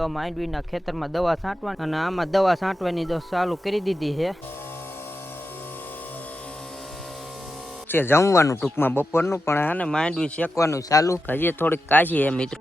તો માંડવીના ખેતરમાં દવા છાંટવાની અને આમાં દવા છાંટવાની જો ચાલુ કરી દીધી છે. છે જમવાનું ટૂંકમાં બપોરનું પણ આને માંડવી શેકવાનું ચાલુ. હજી થોડીક હે મિત્રો.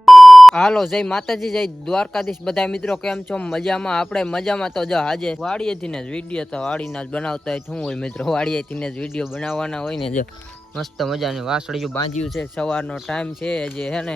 હાલો જય માતાજી જય દ્વારકાધીશ. બધા મિત્રો કેમ છો? મજામાં? આપણે મજામાં તો જો આજે વાડીએથી ને જ વીડિયો તો વાડીના જ બનાવતા હોય શું હોય મિત્રો? વાડીએથી ને જ વીડિયો બનાવવાના હોય ને જો. મસ્ત મજાની વાસળીયું બાંધ્યું છે. સવારનો ટાઈમ છે જે હે ને?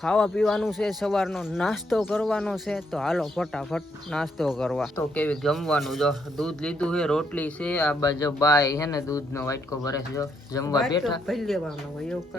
ખાવા પીવાનું છે સવારનો નાસ્તો કરવાનો છે તો હાલો ફટાફટ નાસ્તો કરવા. તો કેવી જમવાનું જો? દૂધ લીધું છે રોટલી છે આ બાજુ બાય હે ને દૂધનો વાટકો ભરે છે જો. જમવા બેઠા.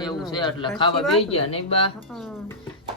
એવું છે એટલે ખાવા બે ગયા નહીં બા?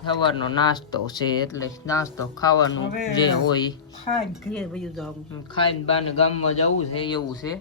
સવારનો નાસ્તો છે એટલે નાસ્તો ખાવાનું જે હોય. ખાઈને બાને ગામમાં જવું છે એવું છે.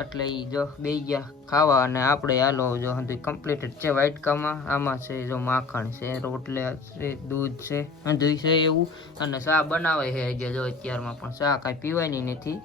એટલે એ જો બે ગયા ખાવા અને આપણે હાલો જો હંધુય કમ્પ્લીટેડ છે વાટકામાં આમાં છે જો માખણ છે, રોટલા છે, દૂધ છે હંધુય છે એવું. અને ચા બનાવે છે જે જો અત્યારમાં પણ ચા કાંઈ પીવાની નથી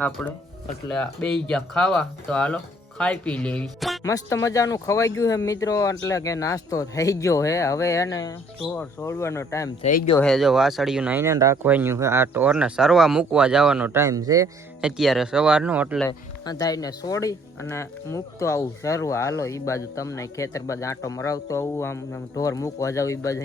આપણે. એટલે બે ગયા ખાવા. તો હાલો ખાઈ પી લેવી. મસ્ત મજાનું ખવાઈ ગયું છે મિત્રો. એટલે કે નાસ્તો થઈ ગયો છે. હવે એને ઢોર છોડવાનો ટાઈમ થઈ ગયો છે. જો વાસળિયું નાઈને રાખવાનું છે. આ ઢોરને સરવા મૂકવા જવાનો ટાઈમ છે. અત્યારે સવારનો એટલે અંધાઈને છોડી અને મૂકતો આવું સરવા હાલો એ બાજુ તમને ખેતર બાજુ આંટો મરાવતો આવું, આમ ઢોર મૂકવા જાવ એ બાજુ.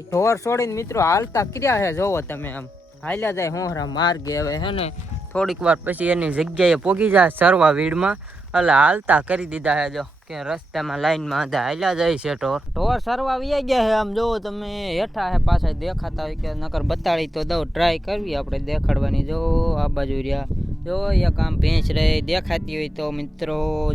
ઢોર છોડીને મિત્રો હાલતા ક્રિયા છે જોવો તમે આમ. હાલ્યા જાય હોહરા માર્ગે હવે, હે ને? થોડીક વાર પછી એની જગ્યાએ પોગી જાય સરવા વીડમાં. એટલે હાલતા કરી દીધા હે, જો. કે રસ્તામાં લાઈનમાં આધા હાલ્યા જાય છે ઢોર. ઢોર સરવા વ્યા ગયા હે, આમ જોવો તમે, હેઠા હે, પાછા દેખાતા હોય કે નકર બતાડી તો દઉં. ટ્રાય કરવી આપણે દેખાડવાની. જો, આ બાજુ રહ્યા. જો એક આમ ભેંસ રહે દેખાતી હોય તો મિત્રો,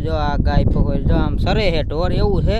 જો આ ગાય હોય જો આમ સરે છે ઢોર એવું છે.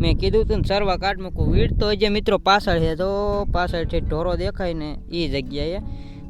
મેં કીધું તું સરવા કાઢ મૂકું. વીડ તો જે મિત્રો પાછળ છે. તો પાછળથી ઢોરો દેખાય ને એ જગ્યાએ.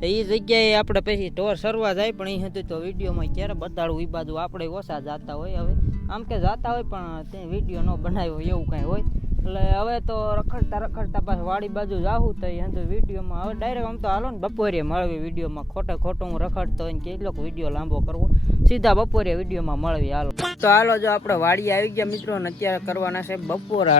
તો એ જગ્યાએ આપણે પછી ઢોર સરવા જાય, પણ એ હતું તો વિડીયોમાં ક્યારે બતાડું? એ બાજુ આપણે ઓછા જાતા હોય હવે. આમ કે જાતા હોય, પણ તે વીડિયો ન બનાવ્યો એવું કાંઈ હોય. એટલે હવે તો રખડતા રખડતા પાછું વાડી બાજુ જાવું તો એમ વિડીયોમાં હવે ડાયરેક્ટ આમ તો હાલો ને બપોરે મળવી વિડીયોમાં. ખોટે ખોટું હું રખડતો હોય ને કેટલો વીડિયો લાંબો કરવો. સીધા બપોરે વિડીયોમાં મળવી હાલો. તો હાલો જો આપણે વાડી આવી ગયા મિત્રો ને અત્યારે કરવાના છે બપોરા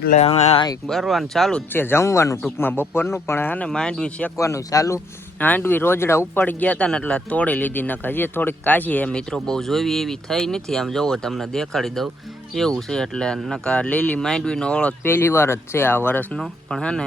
એટલે હવે કરવાનું ચાલુ જ છે. જમવાનું ટૂંકમાં બપોરનું પણ આને માંડવી શેકવાનું ચાલુ. હાંડવી રોજડા ઉપાડી ગયા હતા ને એટલે તોડી લીધી. નખા હજી થોડીક કાચી એ મિત્રો, બહુ જોવી એવી થઈ નથી. આમ જોવો તમને દેખાડી દઉં. એવું છે એટલે નકા લીલી માંડવીનો ઓળો પહેલી વાર જ છે આ વર્ષનો. પણ હે ને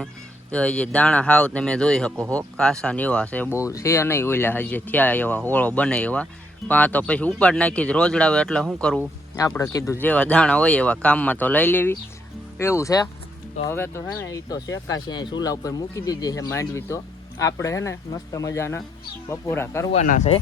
જે દાણા હાવ તમે જોઈ શકો હો, કાસા એવા છે, બહુ છે નહીં ઓલા, હજી થયા એવા ઓળો બને એવા. પણ આ તો પછી ઉપાડ નાખી જ રોજડાવે એટલે શું કરવું? આપણે કીધું જેવા દાણા હોય એવા કામમાં તો લઈ લેવી. એવું છે? તો હવે તો છે ને એ તો શેકાશે અહીં ચૂલા ઉપર મૂકી દીધી છે માંડવી તો. આપણે છે ને મસ્ત મજાના બપોરા કરવાના છે.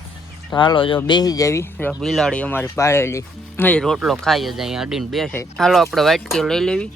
હાલો જો બેસી જવી. જો બિલાડી અમારી પાળેલી. અહીં રોટલો ખાઈ જ અહીં અડીને બેસે. હાલો આપણે વાટકી લઈ લેવી.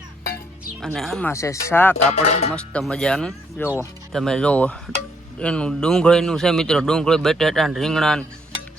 અને આમાં છે શાક આપણે મસ્ત મજાનું. જોવો, તમે જોવો. એનું ડુંગળીનું છે મિત્રો, ડુંગળી, બટેટા ને રીંગણા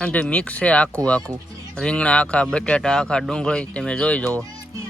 અને મિક્સ છે આખું આખું. રીંગણા આખા, બટેટા આખા, ડુંગળી, તમે જોઈ જુઓ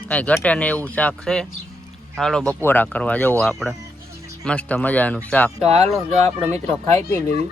કાંઈ ઘટે ને એવું શાક છે. હાલો બપોરા કરવા જવો આપણે. મસ્ત મજાનું શાક. તો હાલો, જો આપણે મિત્રો ખાઈ પી લેવી.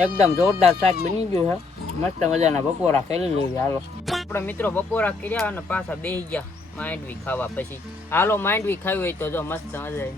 એકદમ જોરદાર શાક બની ગયું છે. મસ્ત મજાના બપોરા ખેલી લેવી, હાલો. આપણે મિત્રો બપોરા કર્યા અને પાછા બેસી ગયા માંડવી ખાવા પછી. હાલો, માંડવી ખાવી હોય તો જો મસ્ત મજા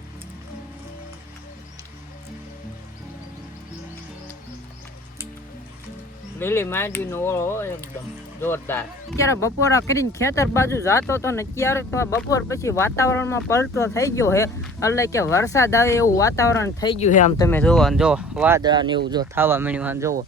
લીલી માંડવી નો ઓળો એકદમ. જોરદાર. અત્યારે બપોરા કરીને ખેતર બાજુ જાતો તો ને અત્યારે તો બપોર પછી વાતાવરણમાં પલટો થઈ ગયો છે એટલે કે વરસાદ આવે એવું વાતાવરણ થઈ ગયું છે આમ તમે જોવો જો વાદળા ને એવું જો થવા આમ જોવો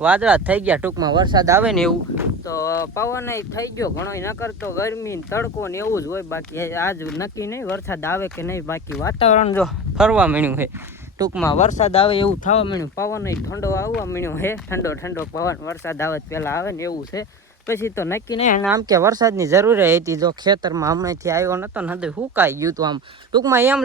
વાદળા થઈ ગયા ટૂંકમાં, વરસાદ આવે ને એવું. તો પવન થઈ ગયો, ઘણો ન કરતો, ગરમી તડકો ને એવું જ હોય બાકી આજ નક્કી નહીં વરસાદ આવે કે નહીં, બાકી વાતાવરણ જો ફરવા મળ્યું છે ટૂંકમાં વરસાદ આવે એવું થવા મળ્યું પવન ઠંડો આવવા મળ્યો હે. ઠંડો ઠંડો પવન વરસાદ આવે પહેલાં આવે ને એવું છે. પછી તો નક્કી નહીં. આમ કે વરસાદની જરૂર હતી, જો ખેતરમાં હમણાંથી આવ્યો નતો ને હદે ગયું હતું આમ. ટૂંકમાં એમ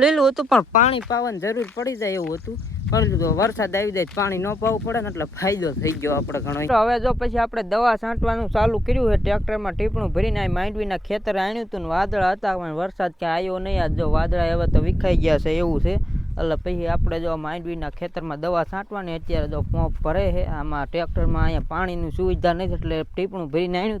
લીલું હતું, પણ પાણી પાવાની જરૂર પડી જાય એવું હતું. પણ વરસાદ આવી જાય પાણી ન પાવું પડે ને એટલે ફાયદો થઈ ગયો આપણે ઘણો. હવે જો પછી આપણે દવા છાંટવાનું ચાલુ કર્યું છે, ટ્રેક્ટરમાં ટીપણું ભરીને આ માંડવીના ખેતર આણ્યું હતું ને વાદળા હતા, પણ વરસાદ ક્યાં આવ્યો નહીં. આજ જો વાદળા એવા તો વિખાઈ ગયા છે એવું છે. એટલે પછી આપણે જો માંડવીના ખેતરમાં દવા છાંટવાની, અત્યારે જો પંપ ભરે છે, આમાં ટ્રેક્ટરમાં અહીંયા પાણીની સુવિધા નથી, એટલે ટીપણું ભરીને આણ્યું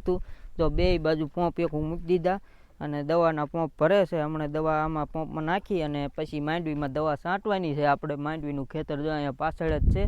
હતું જો બે બાજુ પંપ એક મૂકી દીધા અને દવાના પંપ ભરે છે, હમણાં દવા આમાં પંપમાં નાખી અને પછી માંડવીમાં દવા છાંટવાની છે. આપણે માંડવીનું ખેતર જો અહીંયા પાછળ જ છે.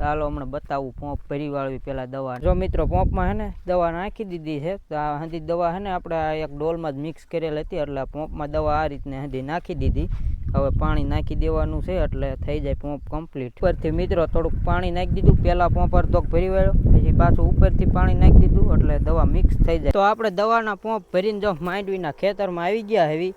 હાલો હમણાં બતાવું, પંપ ભરી વાળવી પહેલાં દવા. જો મિત્રો, પંપમાં હે ને, દવા નાખી દીધી છે. તો આ હંધી દવા હે ને, આપણે એક ડોલમાં જ મિક્સ કરેલ હતી, એટલે પંપમાં દવા આ રીતને હજી નાખી દીધી. હવે પાણી નાખી દેવાનું છે, એટલે થઈ જાય પંપ કમ્પ્લીટ ઉપરથી મિત્રો, થોડુંક પાણી નાખી દીધું. પહેલાં પંપ અડધોક ભરી વાળ્યો પછી પાછું ઉપરથી પાણી નાખી દીધું, એટલે દવા મિક્સ થઈ જાય. તો આપણે દવાના પંપ ભરીને જો માંડવીના ખેતરમાં આવી ગયા હેવી,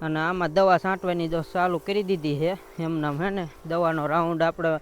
અને આમાં દવા છાંટવાની જો ચાલુ કરી દીધી છે એમનામ હે ને, દવાનો રાઉન્ડ આપણે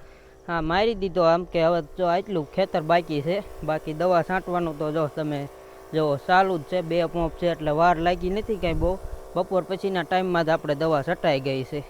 હા, મારી દીધો આમ કે હવે જો આટલું ખેતર બાકી છે, બાકી દવા છાંટવાનું તો જો તમે જો ચાલુ જ છે, બે પોંપ છે એટલે વાર લાગી નથી કાંઈ બહુ. બપોર પછીના ટાઈમમાં જ આપણે દવા છટાઈ ગઈ છે.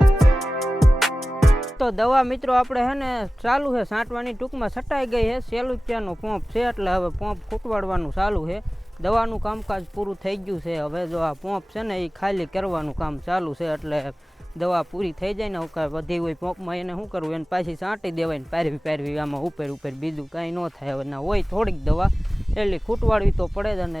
દવા મિત્રો આપણે હે ને ચાલુ છે છાંટવાની ટૂંકમાં છટાઈ ગઈ છે સેલુચિયાનો પંપ છે એટલે હવે પંપ ખૂટવાડવાનું ચાલુ છે દવાનું કામકાજ પૂરું થઈ ગયું છે. હવે જો આ પંપ છે ને એ ખાલી કરવાનું કામ ચાલુ છે એટલે દવા પૂરી થઈ જાય ને કાંઈ વધી હોય પંપમાં એને શું કરવું? એને પાછી છાંટી દેવાય ને પારવી પારવી, આમાં ઉપર ઉપર બીજું કાંઈ ન થાય. હવે ના હોય થોડીક દવા, એટલી ખૂટવાડવી તો પડે જ અને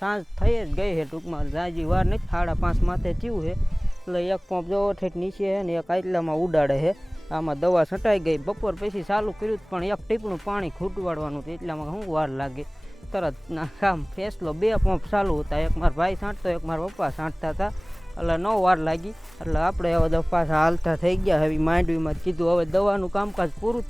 સાંજ થઈ જ ગઈ છે ટૂંકમાં. જાજી વાર નથી, સાડા પાંચ માથે થયું છે એટલે એક પંપ જો ઠેઠ નીચે છે ને એક આટલામાં ઉડાડે છે આમાં દવા છટાઈ ગઈ, બપોર પછી ચાલુ કર્યું પણ એક ટીપનું પાણી ખૂટવાડવાનું હતું એટલામાં શું વાર લાગે? તરત ના, આમ ફેસલો, બે પંપ ચાલુ હતા, એક મારા ભાઈ છાંટતો એક મારા પપ્પા છાંટતા હતા. એટલે નવ વાર લાગી, એટલે આપણે હવે પાછા હાલતા થઈ ગયા હવે માંડવીમાં કીધું, હવે દવાનું કામકાજ પૂરું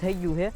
થઈ ગયું છે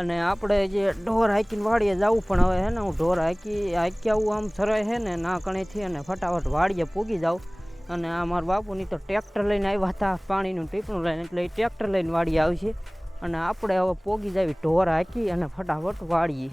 અને આપણે જે ઢોર હાંકીને વાડીએ જવું પણ હવે હે ને, હું ઢોર હાંકી હાંકી આવું આમ સરાય છે ને, ના કણેથી અને ફટાફટ વાડીએ પૂગી જાઉં. અને આ મારા બાપુની તો ટ્રેક્ટર લઈને આવ્યા હતા, પાણીનું ટીપણું લઈને, એટલે એ ટ્રેક્ટર લઈને વાડી આવશે. અને આપણે હવે પોગી જાવી, ઢોર હાંકી અને ફટાફટ વાળીએ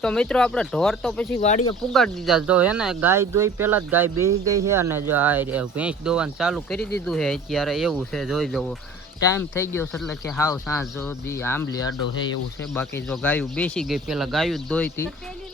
તો મિત્રો, આપણે ઢોર તો પછી વાડીએ પુગાડી દીધા જો હે ને ગાય દોઈ, પહેલાં જ ગાય બેસી ગઈ છે અને જો આ ભેંસ દોવાનું ચાલુ કરી દીધું છે. અત્યારે એવું છે, જોઈ જવો ટાઈમ થઈ ગયો છે, એટલે કે હાવ સાંજ બી આંબલી આડો છે, એવું છે. બાકી જો ગાયું બેસી ગઈ, પહેલાં ગાયું જ દોઈ હતી.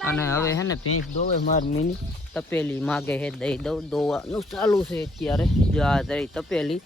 અને હવે હે ને ભેંસ દોવે માર મિની. તપેલી માગે છે દઈ દઉં, દોવાનું ચાલુ છે અત્યારે. જો આ દઈ તપેલી.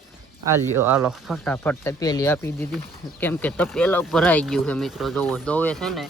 આ લ્યો, હાલો, ફટાફટ તપેલી આપી દીધી. કેમ કે તપેલા ભરાઈ ગયું છે મિત્રો, જોવો દોવે છે ને,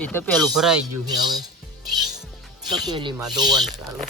એ તપેલું ભરાઈ ગયું છે હવે. તપેલીમાં દોવાનું ચાલુ.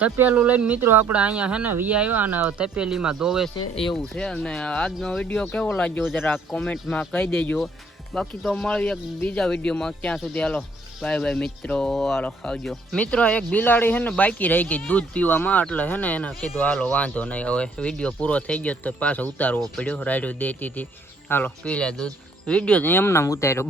તપેલું લઈને મિત્રો આપણે અહીંયા છે ને, વી આવ્યા અને તપેલીમાં દોવે છે, એવું છે. અને આજનો વીડિયો કેવો લાગ્યો, જરા કોમેન્ટમાં કહી દેજો. બાકી તો મળવી એક બીજા વિડીયોમાં. ત્યાં સુધી હાલો. બાય બાય મિત્રો. હાલો આવજો. મિત્રો એક બિલાડી છે ને બાકી રહી ગઈ દૂધ પીવામાં. એટલે છે ને એને કીધું હાલો વાંધો નહીં. હવે વીડિયો પૂરો થઈ ગયો તો પાછો ઉતારવો પડ્યો. રાડ્યો દેતી હતી. હાલો પી લે દૂધ. વીડિયો એમનામ ઉતાર્યો.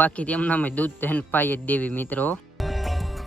બાકી એમનામ દૂધ તો એને પાઈ જ દેવી મિત્રો.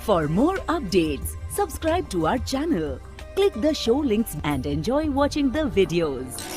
For more updates, subscribe to our channel, click the show links and enjoy watching the videos.